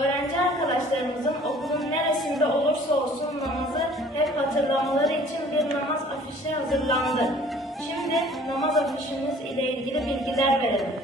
Öğrenci arkadaşlarımızın okulun neresinde olursa olsun namazı hep hatırlamaları için bir namaz afişi hazırlandı. Şimdi namaz afişimiz ile ilgili bilgiler verelim.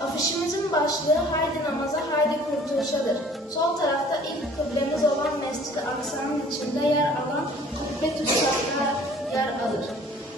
Afişimizin başlığı Haydi namaza, haydi kurtuluşadır. Sol tarafta ilk kıblemiz olan Mescid-i Aksa'nın içinde yer alan Kubbetü Sahra yer alır.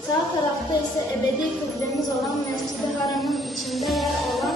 Sağ tarafta ise ebedi kıblemiz olan Mescid-i Haram'ın içinde yer olan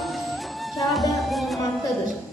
Kabe bulunmaktadır.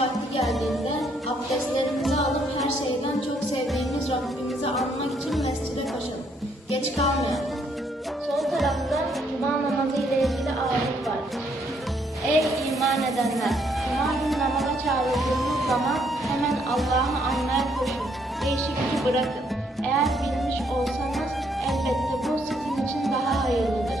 İman edenler! Cuma namaza çağrıldığınız zaman hemen Allah'ı anmaya koşun. Değişikliği bırakın. Eğer bilmiş olsanız elbette bu sizin için daha hayırlıdır.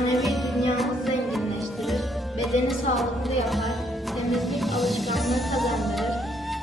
Manevi dünyamızı zenginleştirir, bedeni sağlıklı yapar, temizlik alışkanlığı kazandırır,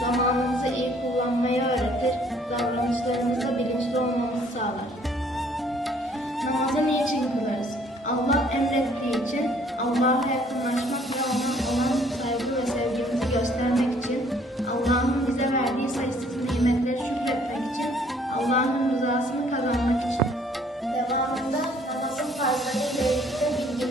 zamanımızı iyi kullanmayı öğretir, davranışlarımızda bilinçli olmamızı sağlar.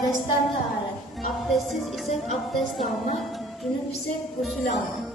Hadesten taharet. Abdestsiz isek abdest almak, cünüp isek gusül almak.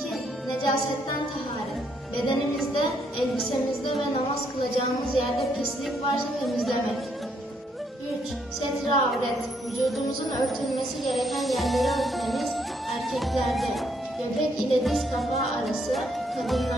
2. Necasetten taharet. Bedenimizde, elbisemizde ve namaz kılacağımız yerde pislik varsa temizlemek. 3. Setre avret. Vücudumuzun örtülmesi gereken yerleri örtmemiz erkeklerde. Göbek ile diz kapağı arası, kadınlarda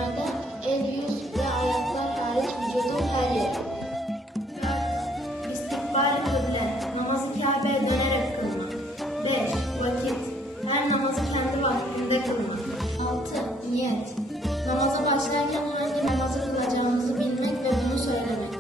Başlarken hangi namazı kılacağımızı bilmek ve bunu söylemek.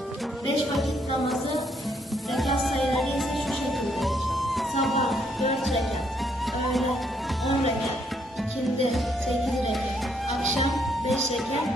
5 vakit namazı rekat sayıları ise şu şekildedir. Sabah 4 rekat, öğle 10 rekat, ikindi 8 rekat, akşam 5 rekat,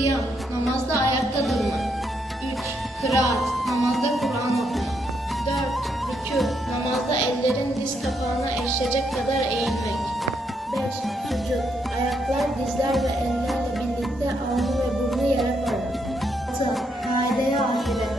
Kıyam. Namazda ayakta durmak. 3. Kıraat. Namazda Kur'an okumak. 4. Rükû. Namazda ellerin diz kapağına erişecek kadar eğilmek. 5. Vücut. Ayaklar, dizler ve ellerle birlikte alnı ve burnu yere koymak. 6. Kaideye ahiret.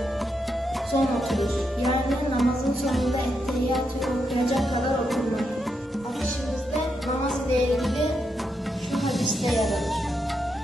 Son oturuş. Yani namazın sonunda ettehiyyatü okuyacak kadar oturmak.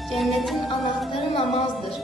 Cennetin anahtarı namazdır.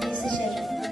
Hadisi şerif.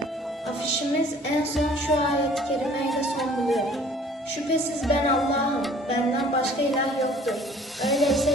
Afişimiz en son şu ayet-i kerimeyle son buluyor. Şüphesiz ben Allah'ım, benden başka ilah yoktur. Öyleyse